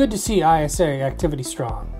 Good to see ISA activity strong.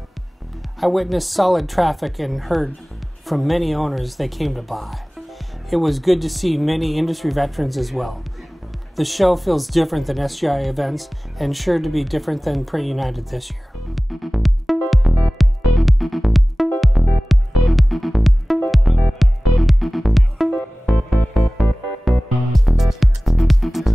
I witnessed solid traffic and heard from many owners they came to buy. It was good to see many industry veterans as well. The show feels different than SGI events and sure to be different than Print United this year.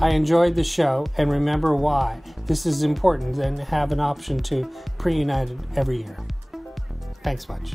I enjoyed the show and remember why this is important and have an option to Print United every year. Thanks much.